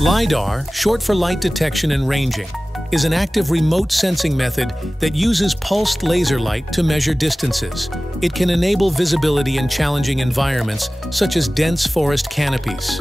LiDAR, short for light detection and ranging, is an active remote sensing method that uses pulsed laser light to measure distances. It can enable visibility in challenging environments, such as dense forest canopies.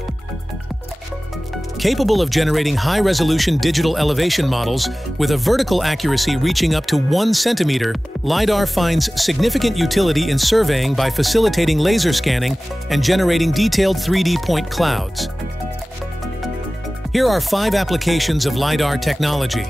Capable of generating high-resolution digital elevation models with a vertical accuracy reaching up to 1 centimeter, LiDAR finds significant utility in surveying by facilitating laser scanning and generating detailed 3D point clouds. Here are five applications of LiDAR technology.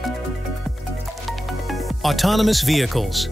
Autonomous vehicles.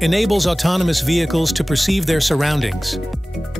Enables autonomous vehicles to perceive their surroundings.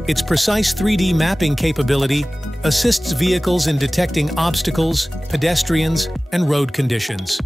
Its precise 3D mapping capability assists vehicles in detecting obstacles, pedestrians, and road conditions.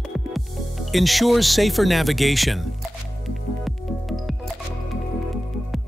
Ensures safer navigation.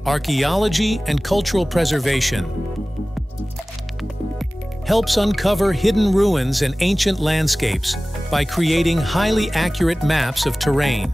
Archaeology and cultural preservation helps uncover hidden ruins and ancient landscapes by creating highly accurate maps of terrain.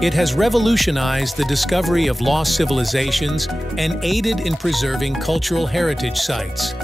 It has revolutionized the discovery of lost civilizations and aided in preserving cultural heritage sites.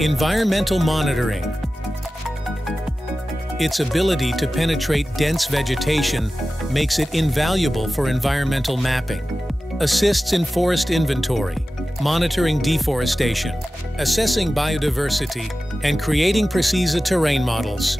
Environmental monitoring. Its ability to penetrate dense vegetation makes it invaluable for environmental mapping. Assists in forest inventory, monitoring deforestation, assessing biodiversity, and creating precise terrain models.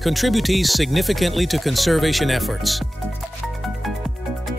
Contributes significantly to conservation efforts.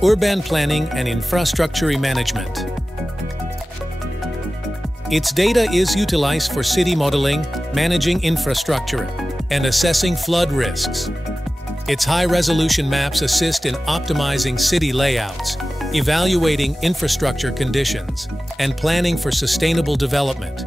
Urban planning and infrastructure management. Its data is utilized for city modeling, managing infrastructure, and assessing flood risks. Its high-resolution maps assist in optimizing city layouts, evaluating infrastructure conditions, and planning for sustainable development.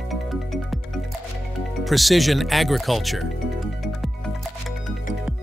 Precision agriculture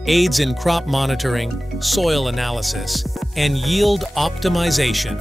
aids in crop monitoring, soil analysis, and yield optimization.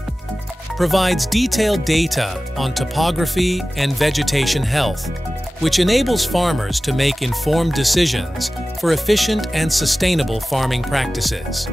Provides detailed data on topography and vegetation health, which enables farmers to make informed decisions for efficient and sustainable farming practices.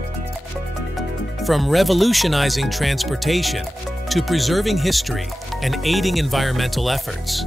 From revolutionizing transportation to preserving history and aiding environmental efforts,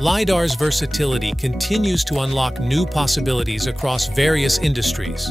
LiDAR's versatility continues to unlock new possibilities across various industries,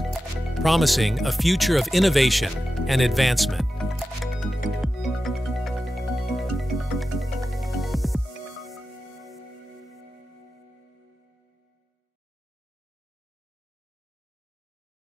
promising a future of innovation and advancement.